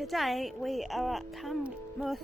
Today we are at Tynemouth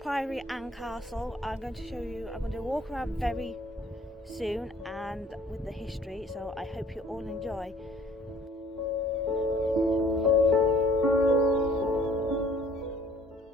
Priory and Castle. I'm going to show you, I'm going to walk around very soon and with the history, so I hope you all enjoy.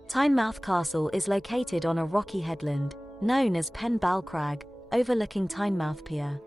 Tynemouth Castle is located on a rocky headland, known as Pen Bal Crag, overlooking Tynemouth Pier.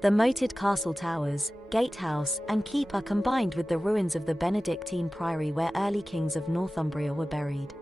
The moated castle towers, gatehouse, and keep are combined with the ruins of the Benedictine priory where early kings of Northumbria were buried.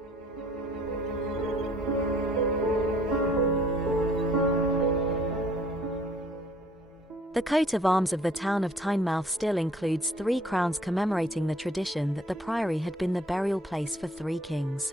The coat of arms of the town of Tynemouth still includes three crowns commemorating the tradition that the priory had been the burial place for three kings.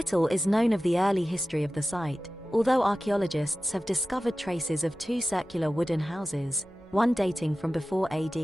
Little is known of the early history of the site, although archaeologists have discovered traces of two circular wooden houses, one dating from before AD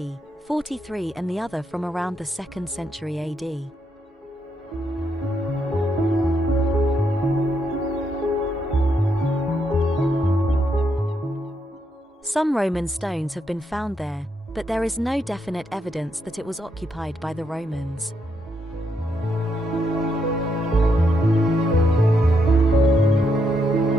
43 and the other from around the 2nd century AD. Some Roman stones have been found there, but there is no definite evidence that it was occupied by the Romans.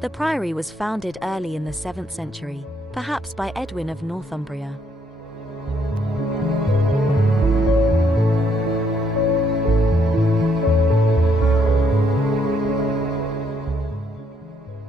The priory was founded early in the 7th century, perhaps by Edwin of Northumbria.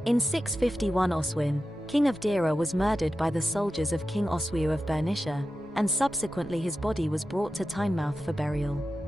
In 651 Oswin, king of Deira was murdered by the soldiers of King Oswiu of Bernicia, and subsequently his body was brought to Tynemouth for burial.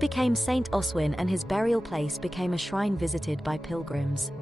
Became Saint Oswin and his burial place became a shrine visited by pilgrims.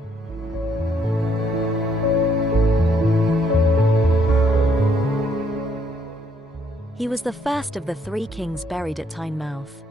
He was the first of the three kings buried at Tynemouth.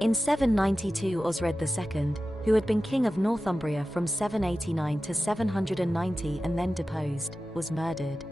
In 792 Osred II, who had been king of Northumbria from 789 to 790 and then deposed, was murdered.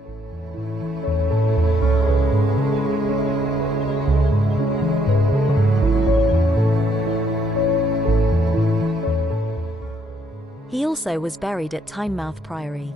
He also was buried at Tynemouth Priory.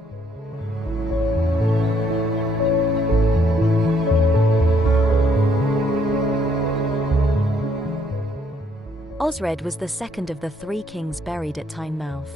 Osred was the second of the three kings buried at Tynemouth.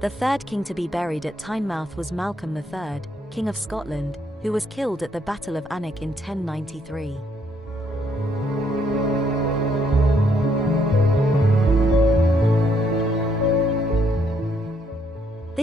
The third king to be buried at Tynemouth was Malcolm III, King of Scotland, who was killed at the Battle of Alnwick in 1093.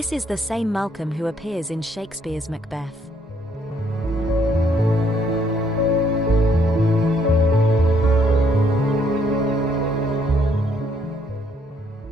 This is the same Malcolm who appears in Shakespeare's Macbeth.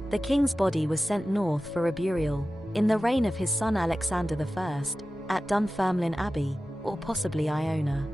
The king's body was sent north for a burial, in the reign of his son Alexander I, at Dunfermline Abbey, or possibly Iona.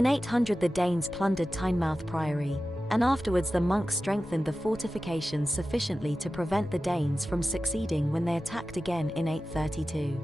In 800 the Danes plundered Tynemouth Priory, and afterwards the monks strengthened the fortifications sufficiently to prevent the Danes from succeeding when they attacked again in 832.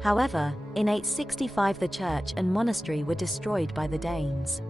However, in 865 the church and monastery were destroyed by the Danes.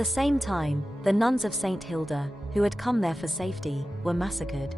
The same time, the nuns of St. Hilda, who had come there for safety, were massacred.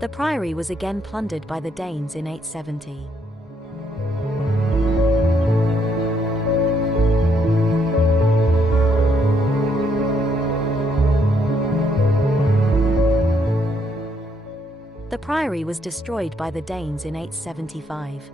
The priory was again plundered by the Danes in 870. The priory was destroyed by the Danes in 875.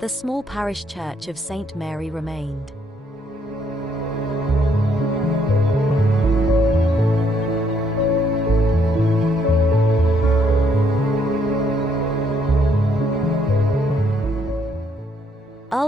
The small parish church of St. Mary remained.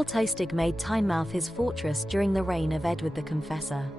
Tostig made Tynemouth his fortress during the reign of Edward the Confessor.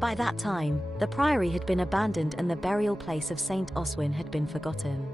By that time, the priory had been abandoned and the burial place of Saint Oswin had been forgotten.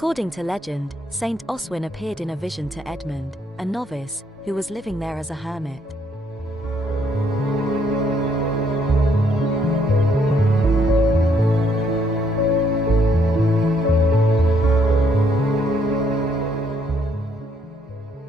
According to legend, Saint Oswin appeared in a vision to Edmund, a novice, who was living there as a hermit.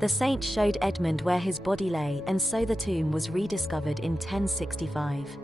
The saint showed Edmund where his body lay, and so the tomb was rediscovered in 1065.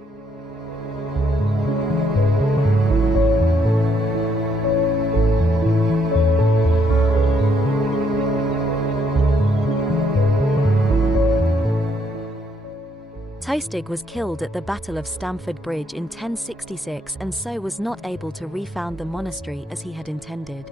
Tostig was killed at the Battle of Stamford Bridge in 1066 and so was not able to refound the monastery as he had intended.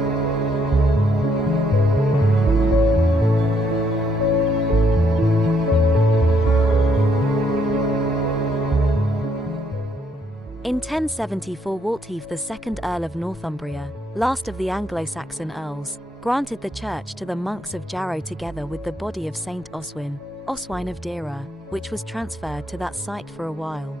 In 1074 Waltheof second Earl of Northumbria, last of the Anglo-Saxon earls, granted the church to the monks of Jarrow together with the body of Saint Oswin, Oswine of Deira, which was transferred to that site for a while.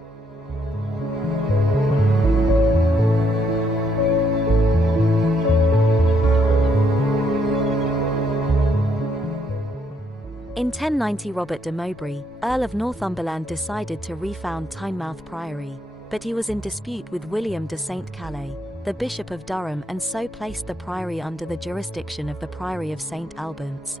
In 1090 Robert de Mowbray, Earl of Northumberland decided to refound Tynemouth Priory, but he was in dispute with William de St. Calais, the Bishop of Durham and so placed the priory under the jurisdiction of the Priory of St. Albans.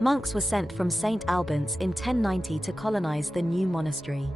Monks were sent from St. Albans in 1090 to colonize the new monastery.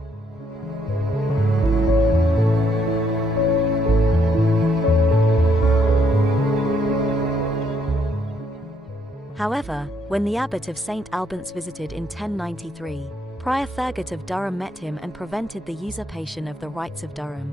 However, when the abbot of St. Albans visited in 1093, Prior Thurgot of Durham met him and prevented the usurpation of the rights of Durham.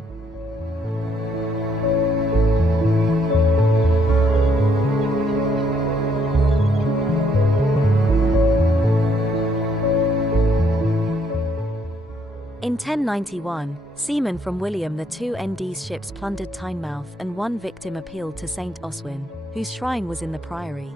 In 1091, seamen from William the Two ND's ships plundered Tynemouth and one victim appealed to St. Oswin, whose shrine was in the priory.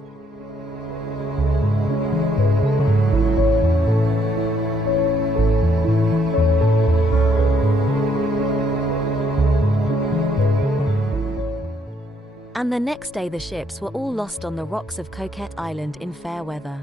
And the next day the ships were all lost on the rocks of Coquet Island in fair weather.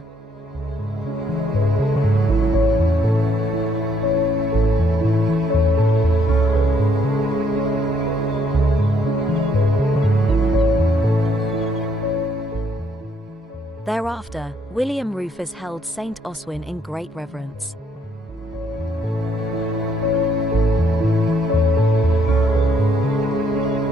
Thereafter, William Rufus held St. Oswin in great reverence.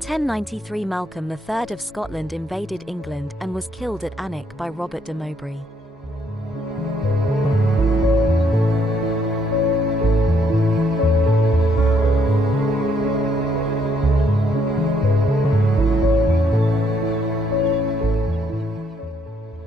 1093 Malcolm III of Scotland invaded England and was killed at Alnwick by Robert de Mowbray.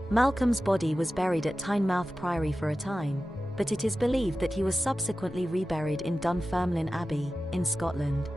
Malcolm's body was buried at Tynemouth Priory for a time, but it is believed that he was subsequently reburied in Dunfermline Abbey, in Scotland.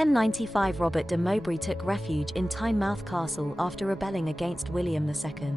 1095 Robert de Mowbray took refuge in Tynemouth Castle after rebelling against William II.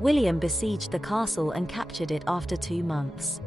William besieged the castle and captured it after two months.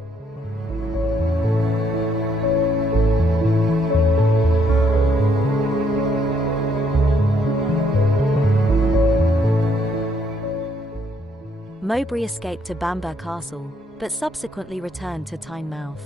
Mowbray escaped to Bamburgh Castle, but subsequently returned to Tynemouth.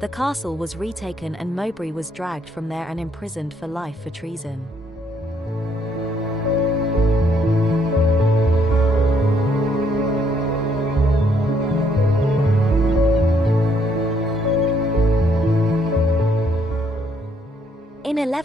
The castle was retaken and Mowbray was dragged from there and imprisoned for life for treason.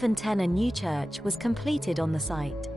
1110 a new church was completed on the site.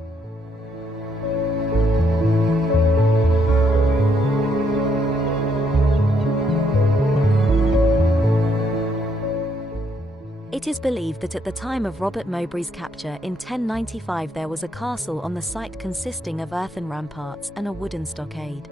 It is believed that at the time of Robert Mowbray's capture in 1095 there was a castle on the site consisting of earthen ramparts and a wooden stockade.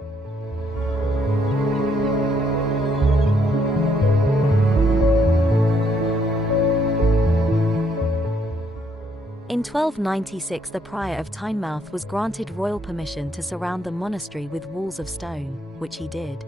In 1296 the prior of Tynemouth was granted royal permission to surround the monastery with walls of stone, which he did.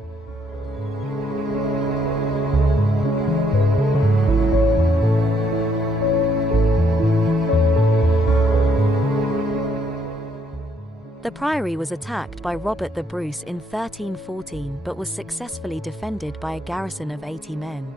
The priory was attacked by Robert the Bruce in 1314 but was successfully defended by a garrison of 80 men.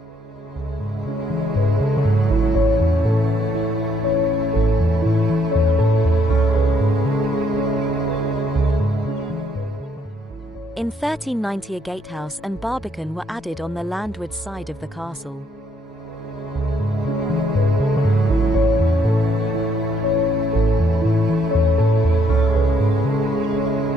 In 1390 a gatehouse and barbican were added on the landward side of the castle.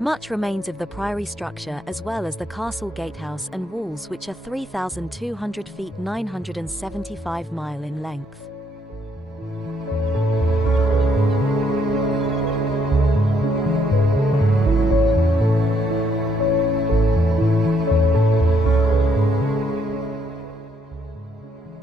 Much remains of the priory structure as well as the castle gatehouse and walls which are 3,200 feet 975 mile in length.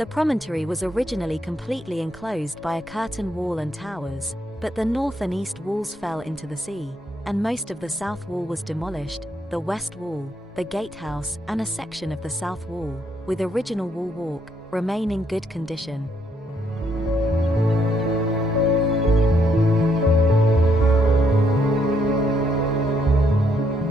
The promontory was originally completely enclosed by a curtain wall and towers, but the north and east walls fell into the sea, and most of the south wall was demolished, the west wall, the gatehouse, and a section of the south wall, with original wall walk, remain in good condition.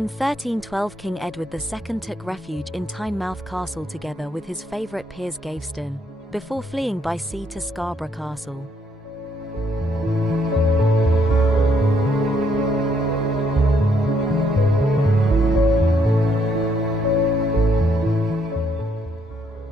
In 1312 King Edward II took refuge in Tynemouth Castle together with his favourite Piers Gaveston, before fleeing by sea to Scarborough Castle.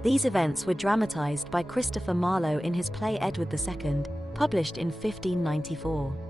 These events were dramatised by Christopher Marlowe in his play Edward II, published in 1594.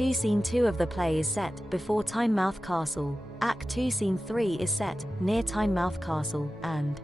2 Scene 2 of the play is set before Tynemouth Castle, Act 2 Scene 3 is set near Tynemouth Castle, and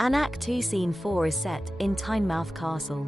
An Act 2 Scene 4 is set in Tynemouth Castle.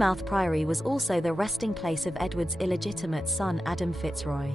Tynemouth Priory was also the resting place of Edward's illegitimate son Adam Fitzroy.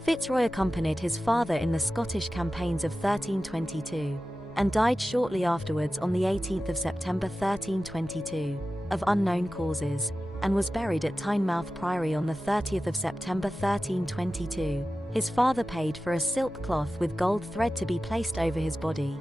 Fitzroy accompanied his father in the Scottish campaigns of 1322 and died shortly afterwards on the 18th of September 1322 of unknown causes and was buried at Tynemouth Priory on the 30th of September 1322 his father paid for a silk cloth with gold thread to be placed over his body.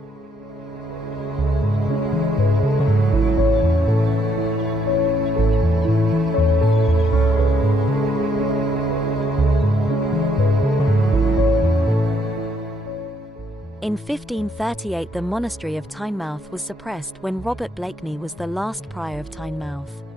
In 1538 the monastery of Tynemouth was suppressed when Robert Blakeney was the last prior of Tynemouth.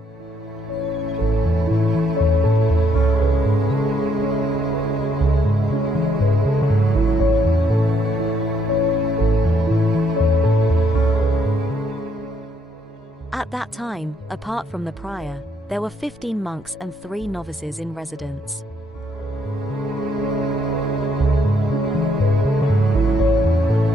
Time, apart from the prior, there were 15 monks and 3 novices in residence.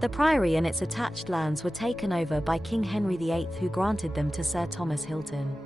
The priory and its attached lands were taken over by King Henry VIII, who granted them to Sir Thomas Hilton.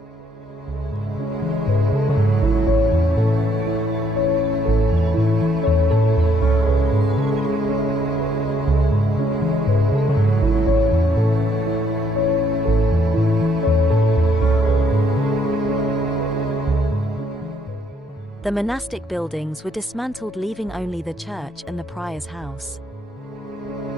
The monastic buildings were dismantled, leaving only the church and the prior's house.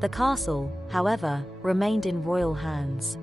The castle, however, remained in royal hands.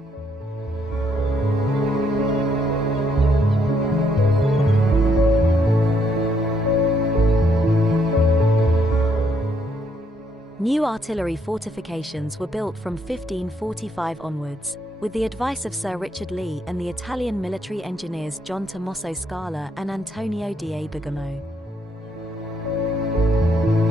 Artillery fortifications were built from 1545 onwards, with the advice of Sir Richard Lee and the Italian military engineers John Tommaso Scala and Antonio da Bergamo.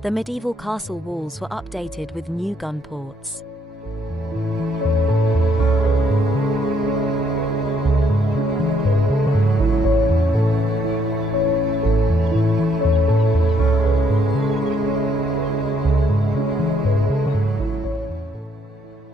The medieval castle walls were updated with new gun ports.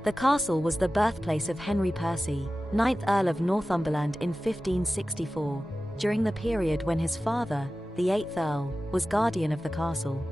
The castle was the birthplace of Henry Percy, 9th Earl of Northumberland in 1564, during the period when his father, the 8th Earl, was guardian of the castle.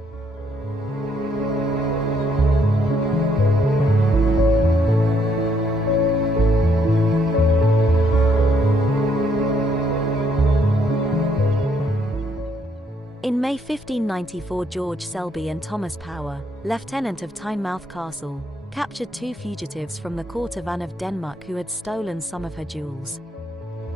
In May 1594 George Selby and Thomas Power, lieutenant of Tynemouth Castle, captured two fugitives from the court of Anne of Denmark who had stolen some of her jewels.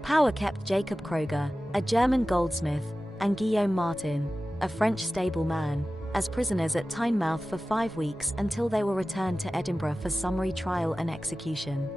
Power kept Jacob Kroger, a German goldsmith, and Guillaume Martin, a French stableman, as prisoners at Tynemouth for five weeks until they were returned to Edinburgh for summary trial and execution.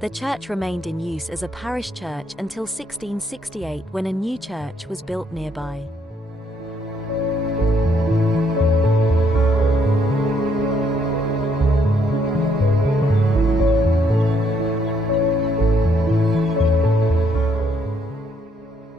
The church remained in use as a parish church until 1668 when a new church was built nearby.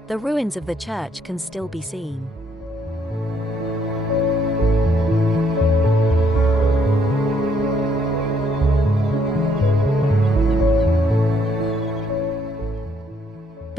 The ruins of the church can still be seen.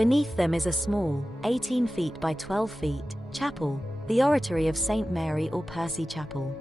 Beneath them is a small, 18 feet by 12 feet, chapel, the Oratory of St. Mary or Percy Chapel.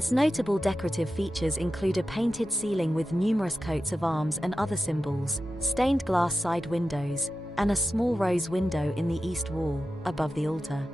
Its notable decorative features include a painted ceiling with numerous coats of arms and other symbols, stained glass side windows, and a small rose window in the east wall, above the altar.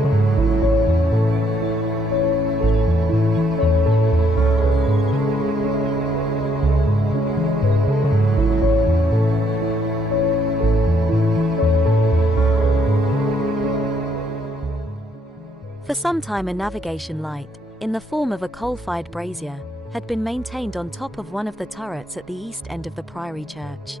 For some time, a navigation light, in the form of a coal fired brazier, had been maintained on top of one of the turrets at the east end of the Priory Church.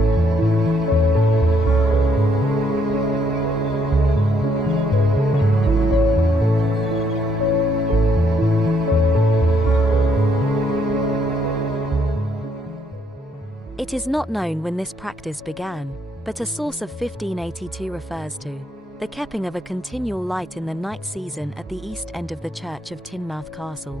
It is not known when this practice began, but a source of 1582 refers to the keeping of a continual light in the night season at the east end of the church of Tynemouth Castle.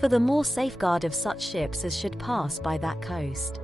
For the more safeguard of such ships as should pass by that coast.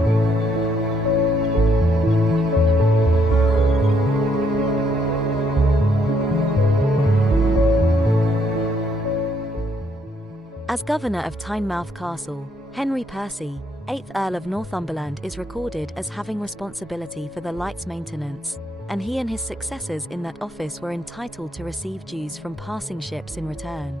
Governor of Tynemouth Castle, Henry Percy, 8th Earl of Northumberland is recorded as having responsibility for the light's maintenance, and he and his successors in that office were entitled to receive dues from passing ships in return.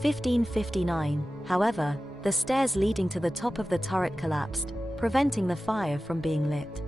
1559, however, the stairs leading to the top of the turret collapsed, preventing the fire from being lit.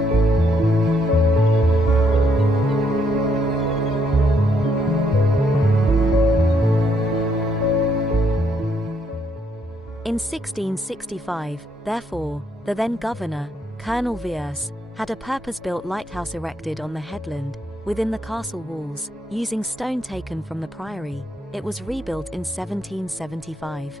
In 1665, therefore, the then governor, Colonel Villiers, had a purpose built lighthouse erected on the headland, within the castle walls, using stone taken from the priory. It was rebuilt in 1775.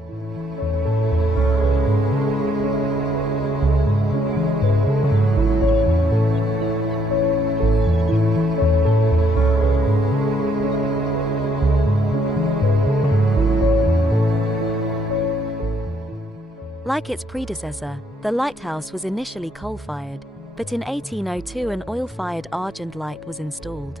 Like its predecessor, the lighthouse was initially coal fired, but in 1802 an oil fired Argand light was installed.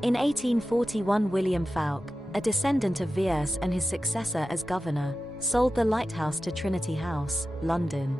In 1841, William Fowke, a descendant of Villiers and his successor as governor, sold the lighthouse to Trinity House, London.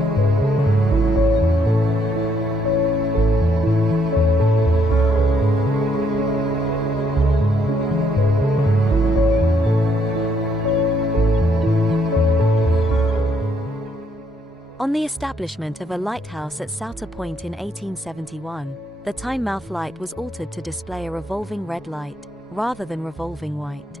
On the establishment of a lighthouse at Souter Point in 1871, the Tynemouth light was altered to display a revolving red light, rather than revolving white.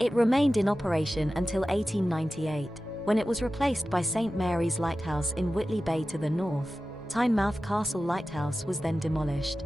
It remained in operation until 1898, when it was replaced by St. Mary's Lighthouse in Whitley Bay to the north. Tynemouth Castle Lighthouse was then demolished.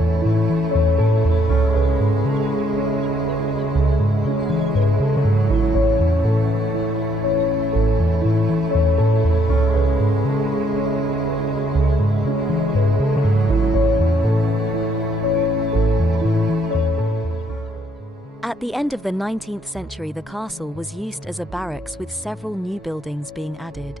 The 19th century, the castle was used as a barracks with several new buildings being added.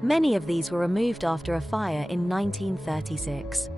Many of these were removed after a fire in 1936.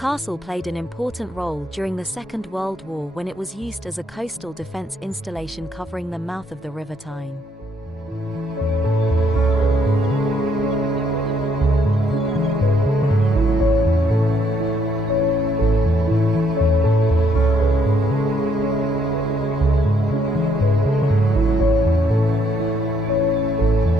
Castle played an important role during the Second World War when it was used as a coastal defense installation covering the mouth of the River Tyne.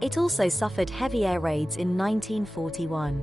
It also suffered heavy air raids in 1941.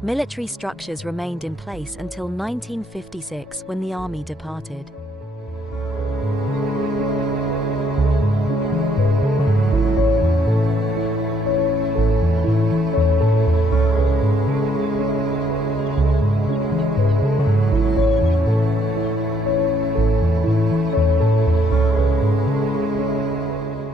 Military structures remained in place until 1956 when the army departed.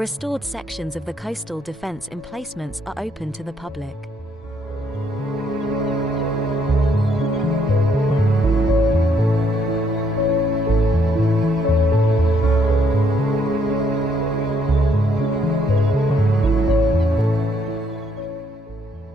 Restored sections of the coastal defense emplacements are open to the public.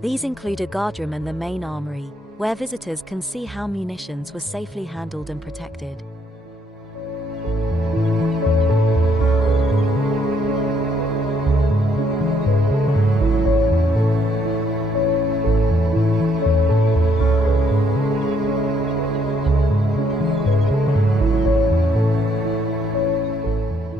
These include a guardroom and the main armory, where visitors can see how munitions were safely handled and protected.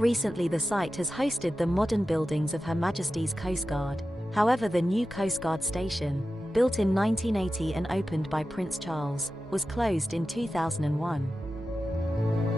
Recently, the site has hosted the modern buildings of Her Majesty's Coast Guard. However, the new Coast Guard station, built in 1980 and opened by Prince Charles, was closed in 2001.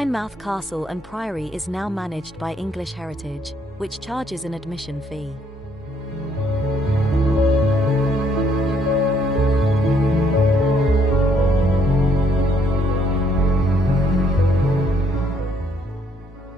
Tynemouth Castle and Priory is now managed by English Heritage, which charges an admission fee.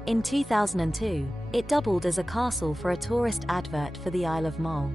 In 2002, it doubled as a castle for a tourist advert for the Isle of Mull.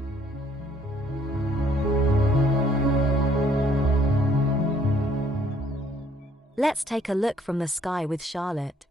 Let's take a look from the sky with Charlotte.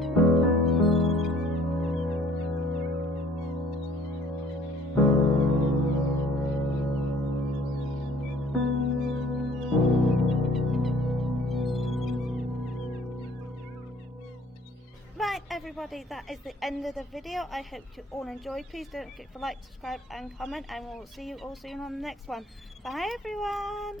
everybody, that is the end of the video. I hope you all enjoyed. Please don't forget to like, subscribe, and comment, and we'll see you all soon on the next one. Bye, everyone.